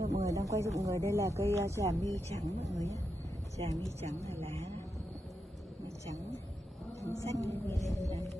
nha Mọi người đang quay dụng người đây là cây ờ, trà mi trắng mọi người nhé. Trà mi trắng là lá Nó trắng Trắng xanh như thế này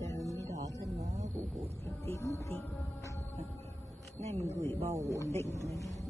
Trà mi đỏ thân nó cũng cũng tím một tí. Này mình gửi bầu ổn định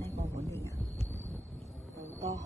Này bầu ổn định Bầu to.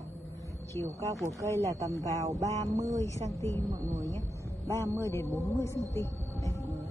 Chiều cao của cây là tầm vào 30cm mọi người nhé. 30 đến 40cm Đây mọi người.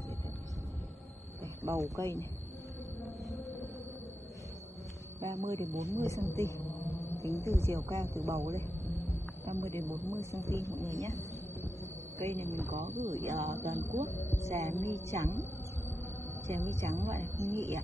Đây, bầu cây này. 30 đến 40 cm. Tính từ chiều cao từ bầu đây. 30 đến 40 cm mọi người nhé. Cây này mình có gửi ờ, uh, toàn quốc trà mi trắng. Trà mi trắng loại không nhị ạ.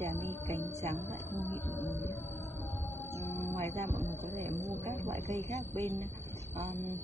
Trà mi cánh trắng loại không nhị mọi người nhé. Ngoài ra mọi người có thể mua các loại cây khác bên um,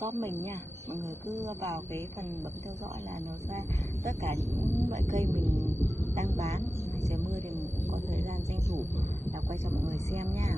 shop mình nha. Mọi người cứ vào cái phần bấm theo dõi là nó ra tất cả những loại cây mình đang bán ngày trời mưa thì mình cũng có thời gian tranh thủ là quay cho mọi người xem nha.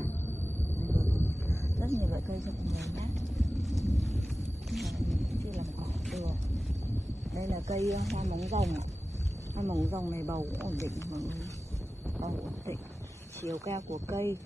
Rất nhiều loại cây cho mọi người nhé. Chưa làm cỏ được. Đây là cây ờ, hoa móng rồng hoa móng rồng này bầu cũng ổn định, mọi người. Bầu ổn định. Chiều cao của cây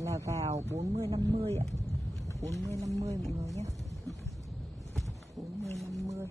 là vào 40 50 ạ. 40 50 mọi người nhé. 40 50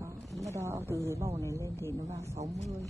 đó, nó đo từ dưới bầu này lên thì nó vào 60